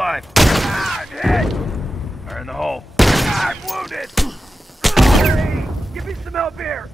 alive. Ah, I'm hit! Fire in the hole. Ah, I'm wounded! Hey, give me some help here!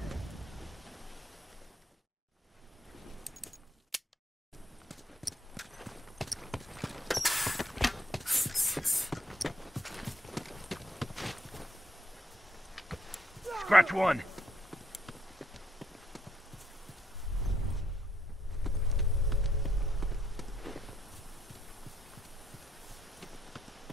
Scratch one.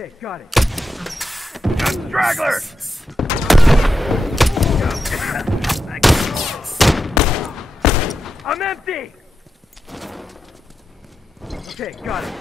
Okay, got it. Got straggler! I'm empty! Okay, got it.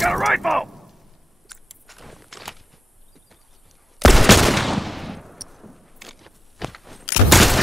Got a rifle!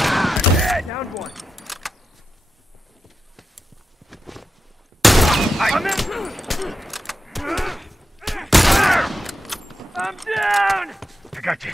Ah, dead! Down one. Got you.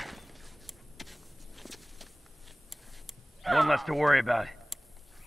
One less to worry about.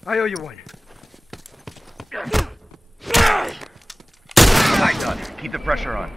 I owe you one. Tight on. Keep the pressure on.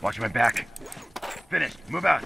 Watch my back. Finished. Move out.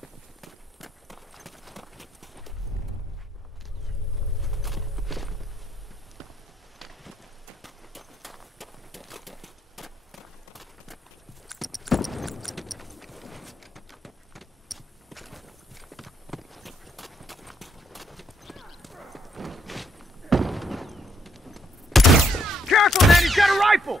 Careful, man! He's got a rifle!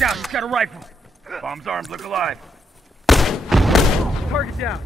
Look out. He's got a rifle. Bomb's armed. Look alive. Target down.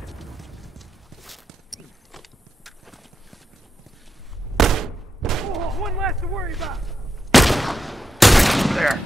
Oh, one less to worry about. There.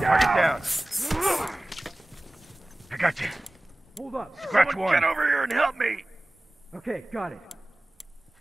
Target down. I got you. Hold up. Scratch one. Get over here and help me. Okay, got it.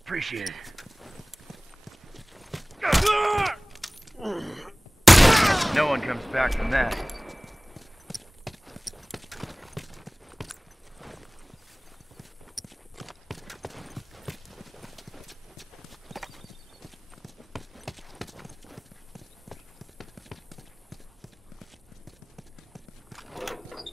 Appreciate it. No one comes back from that.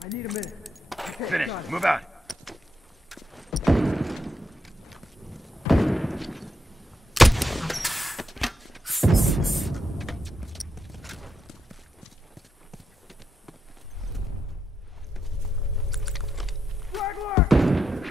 I need a minute. Okay, Finished. got it. Move out.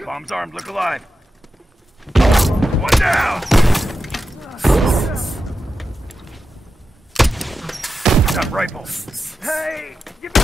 Bomb's armed. Look alive. One down. Got rifle. Hey, give me.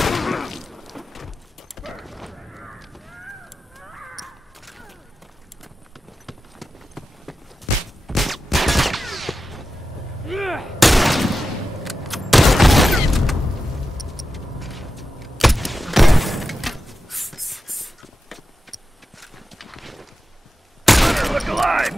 Look alive.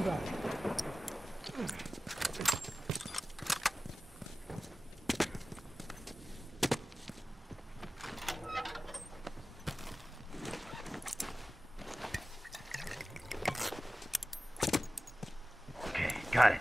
Okay,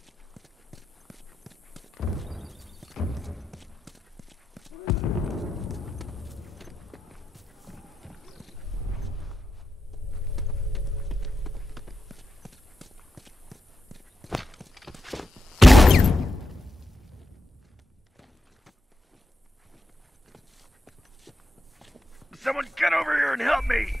Someone get over here and help me!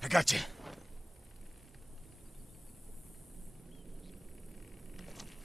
I got you.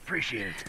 Appreciate it.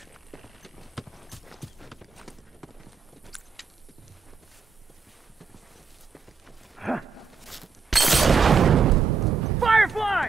Firefly!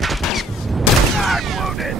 I'm wounded!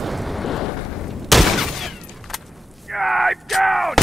I'm down!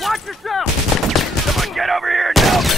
Watch yourself! Someone get over here and help me!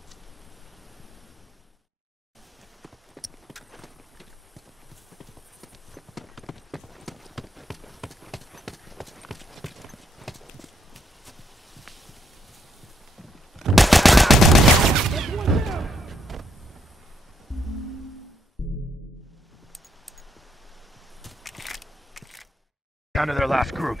Down to their last group.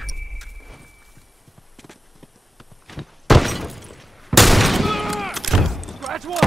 Scratch one!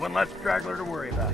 One less straggler to worry about.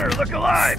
Hunter, look alive!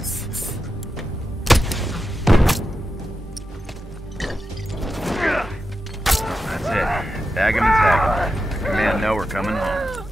That's it. Tag him and tag him. Command know we're coming home.